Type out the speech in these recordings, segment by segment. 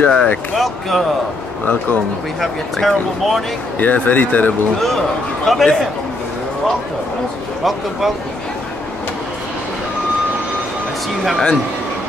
Jack. Welcome. Welcome. We have a terrible you. morning. Yeah, very terrible. Good. Come in. Welcome. Welcome, welcome. I see you have And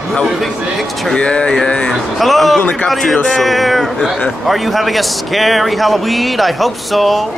how? picture. Yeah, yeah, yeah. Hello, I'm gonna everybody capture your in there. soul. Are you having a scary Halloween? I hope so.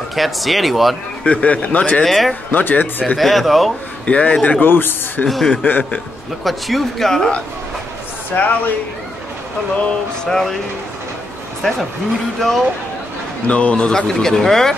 I can't see anyone. Not yet. there? Not yet. They're there though. yeah, they're Ooh. ghosts. Look what you've got. Sally. Hello, Sally. Is that a voodoo doll? no, not She's a not gonna get doll. hurt.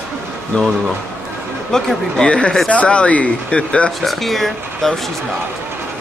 No, no, no. Look, everybody. Yeah, it's Sally. She's here, though she's not.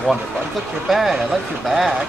Wonderful. Look your bag. I like your bag.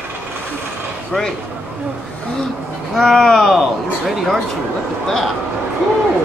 Great. Wow, you're ready, aren't you? Look at that. Cool.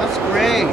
That's great.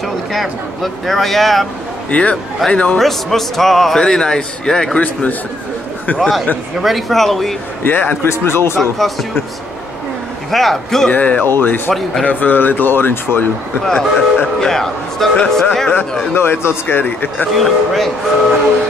Show the camera. Look, there I am. yep, I know. Christmas time. Very nice. Yeah, Christmas. Right. You're ready for Halloween? Yeah, and Christmas also. Got costumes? You have. Good. Yeah, always. What are you I gonna have a little orange for you. Well, yeah. It's not that scary though. no, it's not scary. You look great.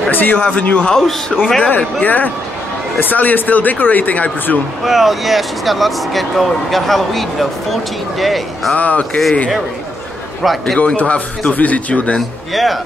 I see you have a new house over have, there. Yeah. Sally is still decorating, I presume. Well, yeah, she's got lots to get going. We got Halloween, you know, 14 days. Ah, okay. Scary. Right. We're going to have to some visit you then. Yeah.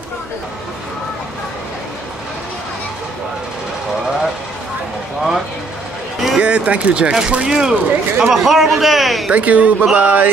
Yeah, thank you, Jack. And for you, have a horrible day. Thank you. Bye bye.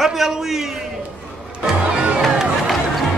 Happy Halloween.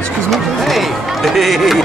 Excuse me. Hey. Hey.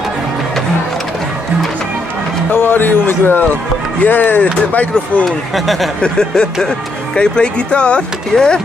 How are you, Miguel? Yeah, the microphone. Can you play guitar? Yeah.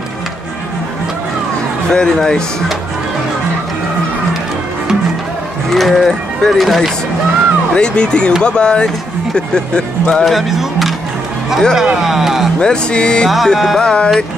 Very nice. Yeah, very nice. Great meeting you. Bye bye. bye. Yeah. Merci. Bye.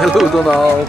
Hello, Donald.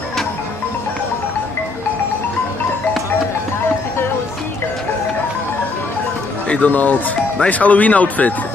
Hey, Donald. Nice Halloween outfit.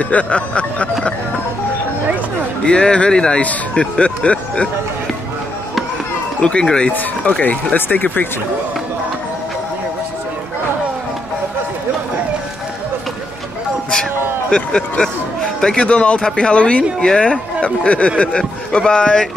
yeah, very nice. Looking great. Okay, let's take a picture. Thank you, Donald. Happy Halloween. Yeah. bye bye.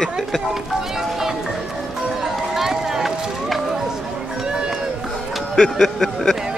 Very nice.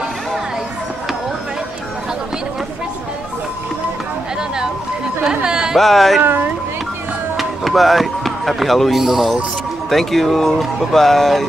I don't know. Bye bye. Bye. Thank you. Bye bye. Happy Halloween, Donald. Thank you. Bye bye.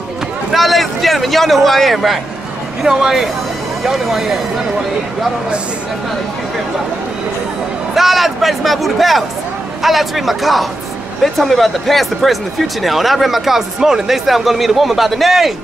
Now, ladies and gentlemen, y'all know who I am, right? You know who I am. Y'all know who I am. Y'all know who I am. Y'all know who I am. That's not a secret for everybody. Now, I like to practice my voodoo powers. I like to read my cards. They tell me about the past, the present, the future now. And I read my cards this morning. They say I'm going to meet a woman by the name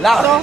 Laura.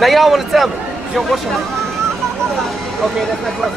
Now, y'all want to tell me. Yo, what's your name? Okay, that's not correct.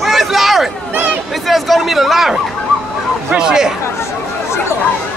Where is Lauren? They said it's going to meet a Lauren. Where's she at?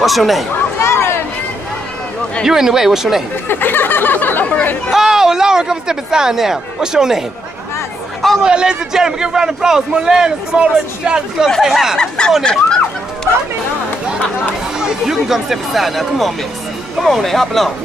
What's your name? You in the way. What's your name? Lauren. Oh, Lauren, come step inside now. What's your name? Oh, my God, ladies and gentlemen, give a round of applause. Melana, come all the way to Charlotte to go say hi. Come on now. You can come step inside now. Come on, miss. Come on now, hop along.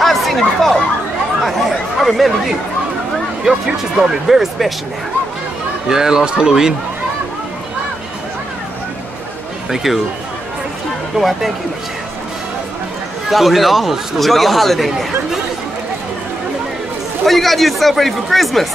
I've seen you before. I have. I remember you. Your future's gonna be very special now. Yeah, last Halloween. Thank you. No, I thank you, my child. Goedenavond. Enjoy your holiday now. Oh, you got you celebrating for Christmas.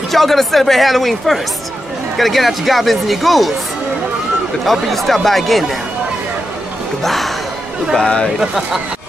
But y'all gonna celebrate Halloween first. Gotta get out your goblins and your ghouls. I hope you stop by again now. Goodbye. Goodbye.